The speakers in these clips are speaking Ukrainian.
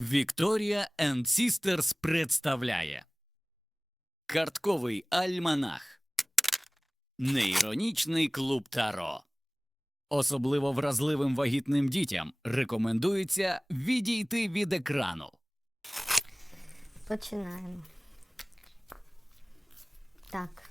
Вікторія and Sisters представляє Картковий альманах Неіронічний клуб Таро. Особливо вразливим вагітним дітям рекомендується відійти від екрану. Починаємо. Так.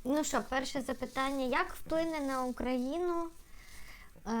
Ну що, перше запитання. Як вплине на Україну е,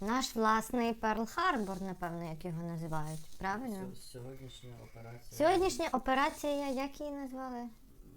наш власний Перл Харбор, напевно, як його називають, правильно? Сьо- Сьогоднішня операція. Сьогоднішня операція, як її назвали?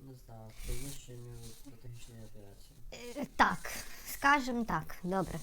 Не знаю, приміщення стратегічної операції. Е, Так, скажемо так, добре.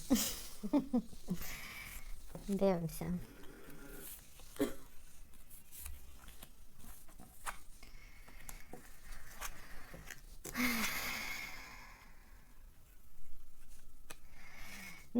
Дивимося.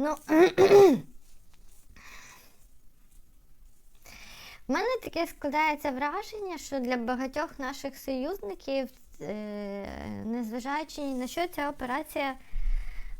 Ну, в мене таке складається враження, що для багатьох наших союзників, е, незважаючи ні на що, ця операція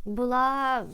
була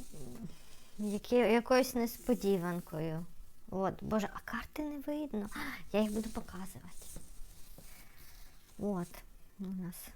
якоюсь несподіванкою. От, Боже, а карти не видно. Я їх буду показувати. От, у нас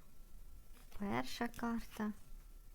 перша карта,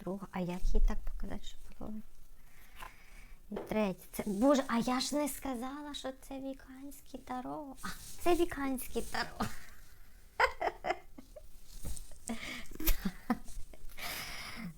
друга. А як її так показати, щоб було? І третя. Це, Боже, а я ж не сказала, що це віканське таро. А, це віканське таро.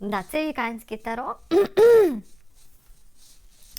Да, це віканське таро.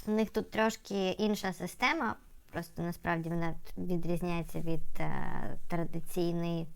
У них тут трошки інша система, просто насправді вона відрізняється від е, традиційної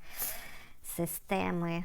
системи,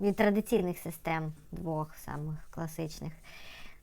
від традиційних систем двох самих класичних.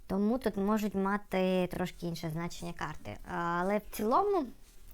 Тому тут можуть мати трошки інше значення карти. Але в цілому,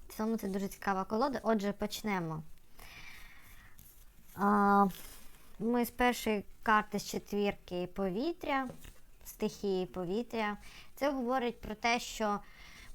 в цілому це дуже цікава колода. Отже, почнемо. Ми з першої карти з четвірки повітря, стихії повітря. Це говорить про те, що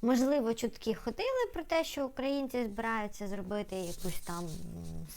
можливо чутки ходили про те, що українці збираються зробити якусь там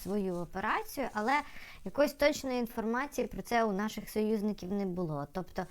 свою операцію, але якоїсь точної інформації про це у наших союзників не було. Тобто,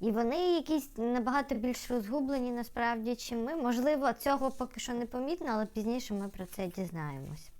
і вони якісь набагато більш розгублені насправді, чим ми. Можливо, цього поки що не помітно, але пізніше ми про це дізнаємось.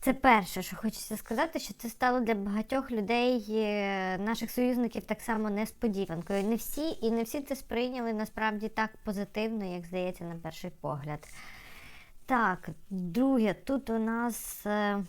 Це перше, що хочеться сказати, що це стало для багатьох людей, е, наших союзників, так само несподіванкою. Не всі і не всі це сприйняли насправді так позитивно, як здається, на перший погляд. Так, друге, тут у нас е,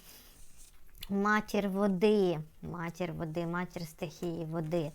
матір води, матір води, матір стихії води.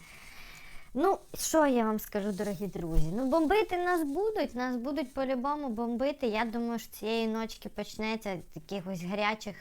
Ну, що я вам скажу, дорогі друзі? Ну, бомбити нас будуть, нас будуть по-любому бомбити. Я думаю, що цієї ночки почнеться якихось гарячих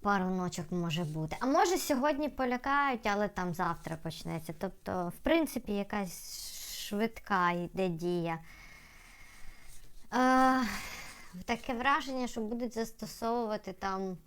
пару ночок може бути. А може сьогодні полякають, але там завтра почнеться. Тобто, в принципі, якась швидка йде дія. Е, таке враження, що будуть застосовувати там.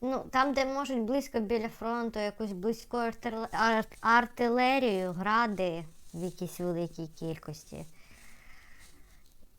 Ну, там, де можуть близько біля фронту, якусь близьку артиле- ар- артилерію, гради в якійсь великій кількості.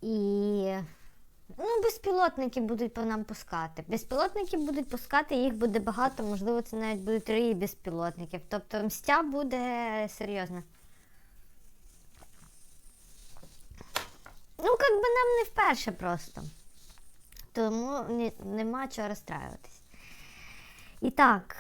І ну, безпілотники будуть по нам пускати. Безпілотники будуть пускати, їх буде багато, можливо, це навіть будуть три безпілотників. Тобто мстя буде серйозна. Ну, як би нам не вперше просто. Тому ні- нема чого розстраюватись. І так,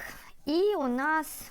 і у нас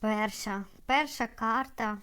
перша, перша карта.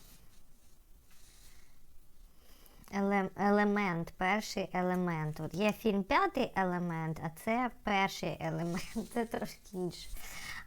Елем, елемент, перший елемент. От є фільм П'ятий елемент, а це перший елемент. Це трошки інше.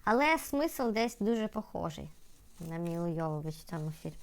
Але смисл десь дуже похожий на Мілу Йовович в цьому фільмі.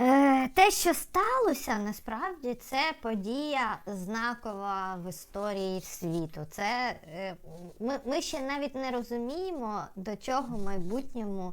Е, те, що сталося, насправді це подія знакова в історії світу. Це, е, ми, ми ще навіть не розуміємо, до чого в майбутньому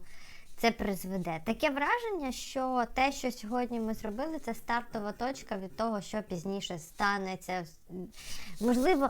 це призведе. Таке враження, що те, що сьогодні ми зробили, це стартова точка від того, що пізніше станеться. Можливо,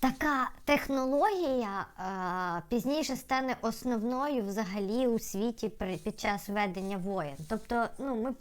така технологія е, пізніше стане основною взагалі у світі при, під час ведення воєн. Тобто, ну, ми,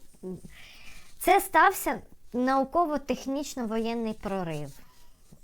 це стався науково-технічно воєнний прорив.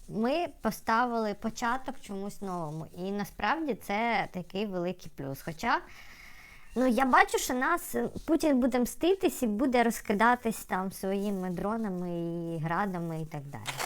ми поставили початок чомусь новому. І насправді це такий великий плюс. Хоча ну, я бачу, що нас е, Путін буде мститись і буде розкидатись там своїми дронами і градами і так далі.